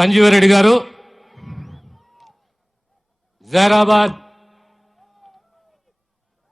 సంజీవరెడ్డి గారు జైరాబాద్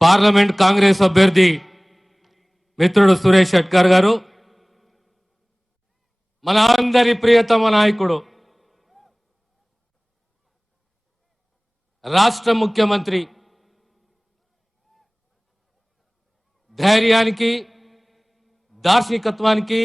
పార్లమెంట్ కాంగ్రెస్ అభ్యర్థి మిత్రుడు సురేష్ షట్కర్ గారు మన అందరి ప్రియతమ నాయకుడు రాష్ట్ర ముఖ్యమంత్రి ధైర్యానికి దార్శనికత్వానికి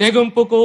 తెగింపుకు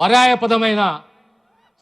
పర్యాయపదమైన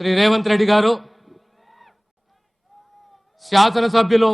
శ్రీ రేవంత్ రెడ్డి గారు శాసనసభ్యులు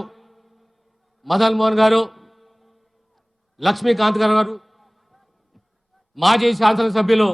మదన్ మోహన్ గారు లక్ష్మీకాంత్ గారు గారు మాజీ శాసనసభ్యులు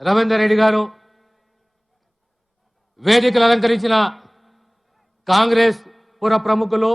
రవీందర్ రెడ్డి గారు వేదికలు అలంకరించిన కాంగ్రెస్ పుర ప్రముఖులు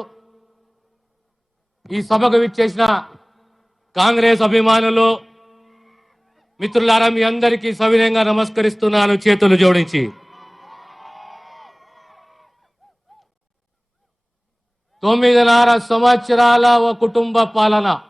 ఈ సభకు విచ్చేసిన కాంగ్రెస్ అభిమానులు మిత్రులారా మీ అందరికీ సవినయంగా నమస్కరిస్తున్నాను. చేతులు జోడించి. తొమ్మిదిన్నర సంవత్సరాల ఓ కుటుంబ పాలన.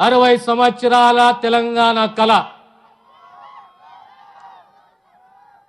అరవై సంవత్సరాల తెలంగాణ కళ.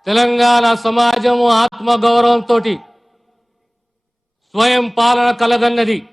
తెలంగాణ సమాజము ఆత్మగౌరవంతో స్వయం పాలన కలగన్నది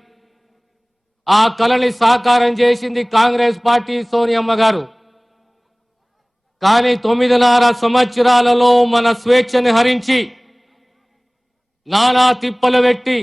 ఆ కళని సాకారం చేసింది కాంగ్రెస్ పార్టీ సోనియమ్మ గారు. కానీ తొమ్మిదిన్నర సంవత్సరాలలో మన స్వేచ్ఛని హరించి నానా తిప్పలు పెట్టి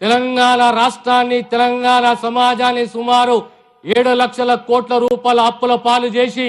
తెలంగాణ రాష్ట్రాన్ని తెలంగాణ సమాజాన్ని సుమారు ఏడు లక్షల కోట్ల రూపాయల అప్పుల పాలు చేసి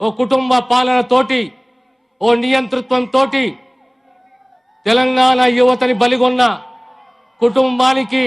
ఓ కుటుంబ పాలనతోటి ఓ నియంతృత్వంతో తెలంగాణ యువతని బలిగొన్న కుటుంబానికి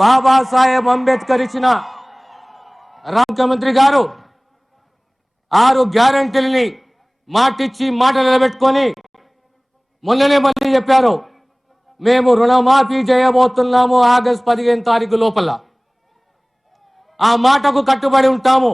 బాబాసాహెబ్ అంబేద్కర్ ఇచ్చిన ముఖ్యమంత్రి గారు ఆరు గ్యారంటీలని మాటిచ్చి మాట నిలబెట్టుకొని మొన్ననే మళ్ళీ చెప్పారు మేము రుణమాఫీ చేయబోతున్నాము ఆగస్ట్ పదిహేను తారీఖు లోపల. ఆ మాటకు కట్టుబడి ఉంటాము.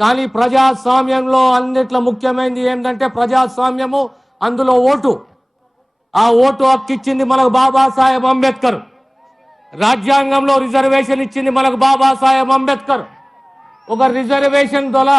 కానీ ప్రజాస్వామ్యంలో అన్నిట్లో ముఖ్యమైనది ఏంటంటే ప్రజాస్వామ్యము అందులో ఓటు. ఆ ఓటు హక్కు ఇచ్చింది మనకు బాబాసాహెబ్ అంబేద్కర్. రాజ్యాంగంలో రిజర్వేషన్ ఇచ్చింది మనకు బాబాసాహెబ్ అంబేద్కర్. ఒక రిజర్వేషన్ దొల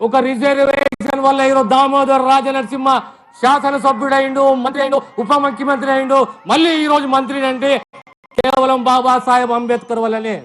ఒక రిజర్వేషన్ వల్ల ఈరోజు దామోదర్ రాజనరసింహ శాసనసభ్యుడైండు మంత్రి అయిండు ఉప ముఖ్యమంత్రి అయిండు మళ్ళీ ఈ రోజు మంత్రి అంటే కేవలం బాబాసాహెబ్ అంబేద్కర్ వల్లనే.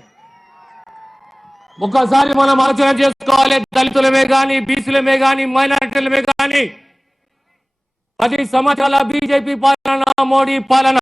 ఒక్కసారి మనం ఆలోచన చేసుకోవాలి దళితులమే కానీ బీసీలమే కానీ మైనారిటీలమే కానీ పది సంవత్సరాల బీజేపీ పాలన మోడీ పాలన.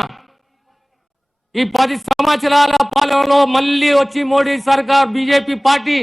ఈ పది సంవత్సరాల పాలనలో మళ్ళీ వచ్చి మోడీ సర్కార్ బీజేపీ పార్టీ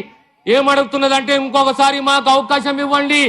ఏమడుగుతున్నదంటే ఇంకొకసారి మాకు అవకాశం ఇవ్వండి.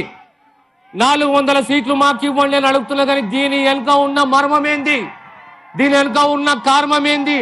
నాలుగు వందల సీట్లు మాకు ఇవ్వండి అని అడుగుతున్నది కానీ దీని వెనుక ఉన్న మర్మం ఏంది దీని వెనుక ఉన్న కారణం ఏంది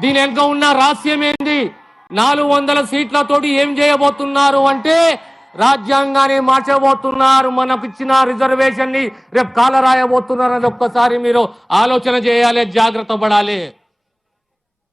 దీని వెనుక ఉన్న రహస్యం ఏంది నాలుగు వందల సీట్లతోటి ఏం చేయబోతున్నారు అంటే రాజ్యాంగాన్ని మార్చబోతున్నారు మనకు ఇచ్చిన రిజర్వేషన్ని రేపు కాల రాయబోతున్నారు అని ఒక్కసారి మీరు ఆలోచన చేయాలి జాగ్రత్త పడాలి.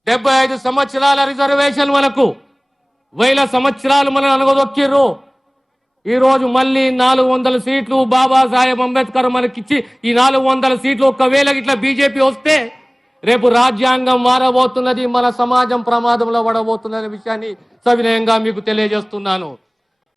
డెబ్బై ఐదు సంవత్సరాల రిజర్వేషన్ మనకు వేల సంవత్సరాలు మనం అనగదొక్కిర్రు ఈరోజు మళ్ళీ నాలుగు వందల సీట్లు బాబాసాహెబ్ అంబేద్కర్ మనకిచ్చి ఈ నాలుగు వందల సీట్లు ఒకవేళ ఇట్లా బీజేపీ వస్తే రేపు రాజ్యాంగం మారబోతున్నది మన సమాజం ప్రమాదంలో పడబోతున్నది విషయాన్ని సవినయంగా మీకు తెలియజేస్తున్నాను.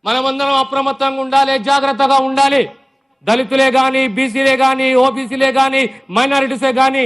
మనమందరం అప్రమత్తంగా ఉండాలి జాగ్రత్తగా ఉండాలి. దళితులే కానీ బీసీలే కానీ ఓబీసీలే కానీ మైనారిటీసే కానీ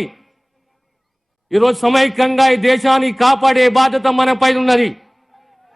ఈరోజు సమైక్యంగా ఈ దేశాన్ని కాపాడే బాధ్యత మనపై ఉన్నది.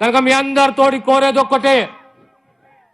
కనుక మీ అందరితోటి కోరేది ఒక్కటే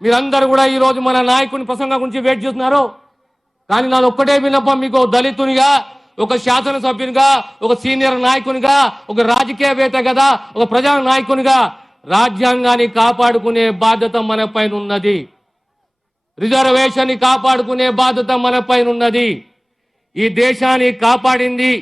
మీరందరూ కూడా ఈరోజు మన నాయకుని ప్రసంగం గురించి వెయిట్ చేస్తున్నారు. కానీ నాది ఒక్కటే విన్నపం మీకు దళితునిగా ఒక శాసనసభ్యునిగా ఒక సీనియర్ నాయకునిగా ఒక రాజకీయవేత్త కదా ఒక ప్రజా నాయకునిగా రాజ్యాంగాన్ని కాపాడుకునే బాధ్యత మన పైన ఉన్నది. రిజర్వేషన్ని కాపాడుకునే బాధ్యత మన పైన ఉన్నది. ఈ దేశాన్ని కాపాడింది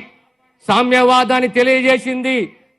సామ్యవాదాన్ని తెలియజేసింది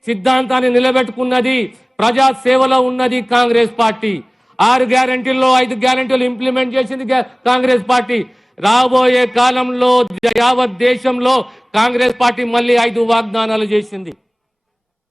సిద్ధాంతాన్ని నిలబెట్టుకున్నది ప్రజా సేవలో ఉన్నది కాంగ్రెస్ పార్టీ. ఆరు గ్యారంటీల్లో ఐదు గ్యారంటీలు ఇంప్లిమెంట్ చేసింది కాంగ్రెస్ పార్టీ. రాబోయే కాలంలో యావత్ దేశంలో కాంగ్రెస్ పార్టీ మళ్ళీ ఐదు వాగ్దానాలు చేసింది.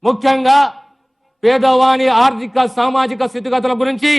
ముఖ్యంగా పేదవాని ఆర్థిక సామాజిక స్థితిగతుల గురించి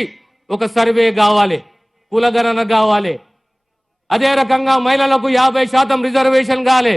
ఒక సర్వే కావాలి కులగణన కావాలి. అదే రకంగా మహిళలకు యాభై శాతం రిజర్వేషన్ కావాలి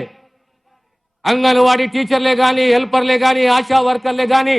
అంగన్వాడీ టీచర్లే కానీ హెల్పర్లే కానీ ఆశా వర్కర్లే కానీ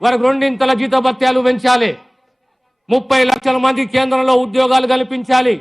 వారికి రెండింతల జీతభత్యాలు పెంచాలి. ముప్పై లక్షల మంది కేంద్రంలో ఉద్యోగాలు కల్పించాలి.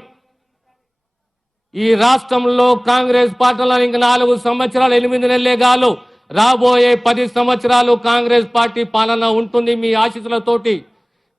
ఈ రాష్ట్రంలో కాంగ్రెస్ పార్టీలో ఇంక నాలుగు సంవత్సరాలు ఎనిమిది నెలలే గాలు రాబోయే పది సంవత్సరాలు కాంగ్రెస్ పార్టీ పాలన ఉంటుంది మీ ఆశీస్సులతోటి.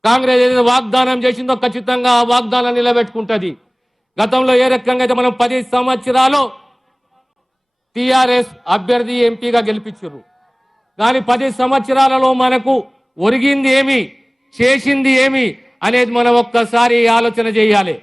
కాంగ్రెస్ ఏదైతే వాగ్దానం చేసిందో ఖచ్చితంగా ఆ వాగ్దానం నిలబెట్టుకుంటుంది. గతంలో ఏ రకంగా అయితే మనం పది సంవత్సరాలు టిఆర్ఎస్ అభ్యర్థి ఎంపీగా గెలిపించారు కానీ పది సంవత్సరాలలో మనకు ఒరిగింది ఏమి చేసింది ఏమి అనేది మనం ఒక్కసారి ఆలోచన చేయాలి.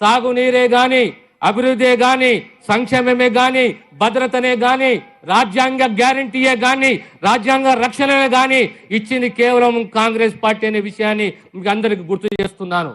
సాగునీరే గాని అభివృద్ధే గాని సంక్షేమమే గాని భద్రతనే గాని రాజ్యాంగ గ్యారంటీయే గాని రాజ్యాంగ రక్షణనే గాని ఇచ్చింది కేవలం కాంగ్రెస్ పార్టీ అనే విషయాన్ని మీకు అందరికి గుర్తు చేస్తున్నాను.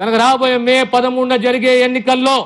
కనుక రాబోయే మే పదమూడున జరిగే ఎన్నికల్లో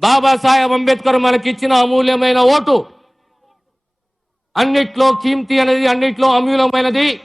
బాబాసాహెబ్ అంబేద్కర్ మనకిచ్చిన అమూల్యమైన ఓటు. అన్నిట్లో కీమ్తి అనేది అన్నిట్లో అమూల్యమైనది.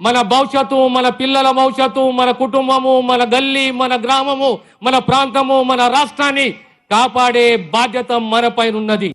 మన భవిష్యత్తు మన పిల్లల భవిష్యత్తు మన కుటుంబము మన గల్లీ మన గ్రామము మన ప్రాంతము మన రాష్ట్రాన్ని కాపాడే బాధ్యత మనపైన ఉన్నది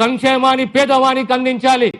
సంక్షేమాన్ని పేదవానికి అందించాలి.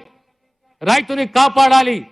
రైతుని కాపాడాలి.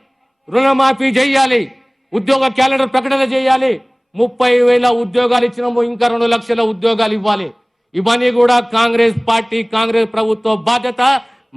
రుణమాఫీ చేయాలి. ఉద్యోగ క్యాలెండర్ ప్రకటన చేయాలి. ముప్పై వేల ఉద్యోగాలు ఇచ్చినాము ఇంకా రెండు లక్షల ఉద్యోగాలు ఇవ్వాలి. ఇవన్నీ కూడా కాంగ్రెస్ పార్టీ కాంగ్రెస్ ప్రభుత్వ బాధ్యత.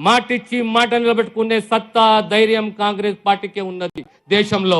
మాటిచ్చి మాట నిలబెట్టుకునే సత్తా ధైర్యం కాంగ్రెస్ పార్టీకే ఉన్నది దేశంలో.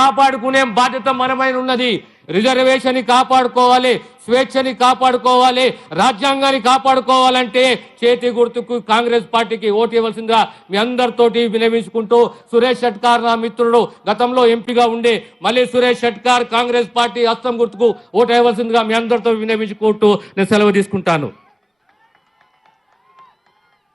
కాపాడుకునే బాధ్యత మనమైన ఉన్నది. రిజర్వేషన్ కాపాడుకోవాలి. స్వేచ్ఛని కాపాడుకోవాలి రాజ్యాంగాన్ని కాపాడుకోవాలంటే చేతి గుర్తుకు కాంగ్రెస్ పార్టీకి ఓటు ఇవ్వాల్సిందిగా మీ అందరితోటి వినవించుకుంటూ సురేష్ షట్కార్ నా మిత్రుడు గతంలో ఎంపీగా ఉండే మళ్ళీ సురేష్ షట్కార్ కాంగ్రెస్ పార్టీ హస్తం గుర్తుకు ఓటు ఇవ్వాల్సిందిగా మీ అందరితో వినవించుకుంటూ నేను సెలవు తీసుకుంటాను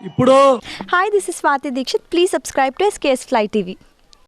ఇప్పుడు Hi, this is Swati Dikshit. Please subscribe to SKS Fly TV.